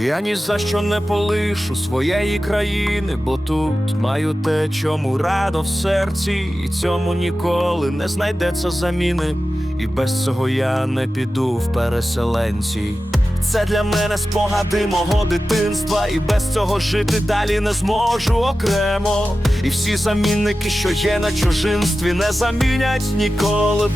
Я ні за що не полишу своєї країни, бо тут маю те, чому радо в серці, і цьому ніколи не знайдеться заміни. І без цього я не піду в переселенці. Це для мене спогади мого дитинства, і без цього жити далі не зможу окремо. І всі замінники, що є на чужинстві, не замінять ніколи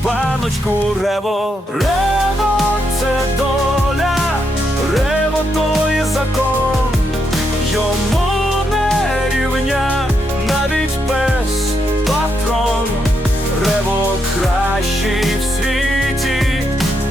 баночку рево. Рево це доля, рево закон, йому не рівня, навіть без патрон. Рево кращий в світі,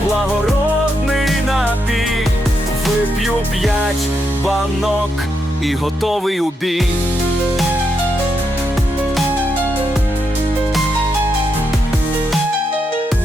благородний напій, вип'ю п'ять банок і готовий у бій.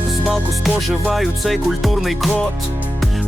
Змалку споживаю цей культурний код.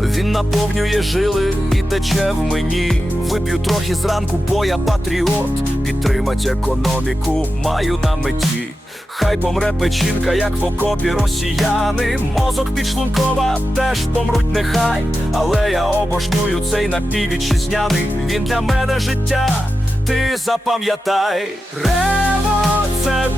Він наповнює жили і тече в мені. Вип'ю трохи зранку, бо я патріот. Підтримать економіку маю на меті. Хай помре печінка, як в окопі росіяни. Мозок підшлункова теж помруть, нехай. Але я обожнюю цей напій вітчизняний. Він для мене життя, ти запам'ятай. Рево це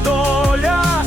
доля,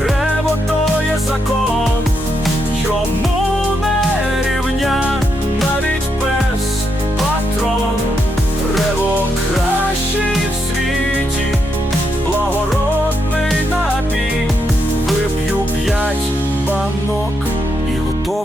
рево то є закон.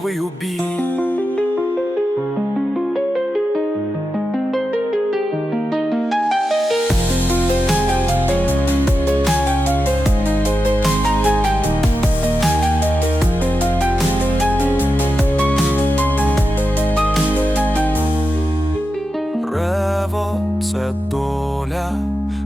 І готовий у.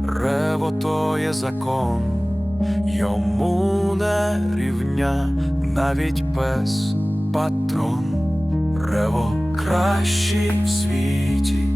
Рево то є закон, йому не рівня навіть без патрон. Рево кращий в світі,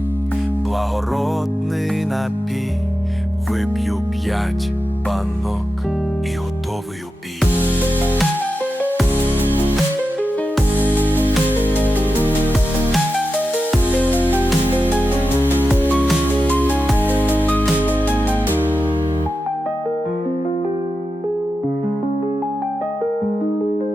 благородний напій, вип'ю п'ять банок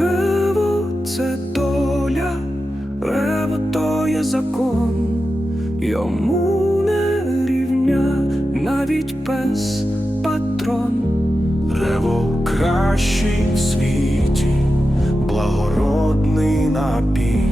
Рево це доля, рево то є закон, йому не рівня навіть без патрон. Рево кращий в світі, благородний напій,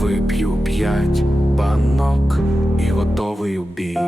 вип'ю п'ять банок і готовий у бій.